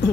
งา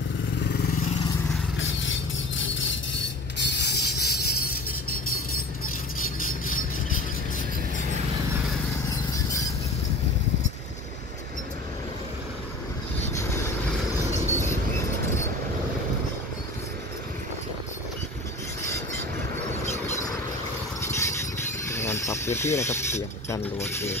นปรับพื้นที่นะครับเสียงกันรัวเกต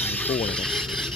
ทางคู่นะครับ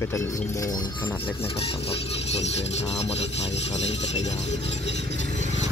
ก็จะมีอุโมงค์ขนาดเล็กนะครับสำหรับคนเดินเท้ามอเตอร์ไซค์ซาเล้งจักรยาน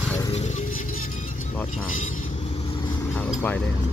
ใช้ลอดทางทางรถไฟได้ครับ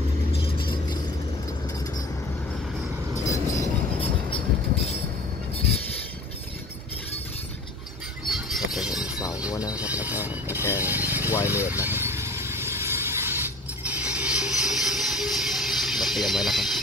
ก็จะเห็นเสารั้วนะครับ แล้วก็ตะแกรงไวเลสนะครับเราเตรียมไว้แล้วครับ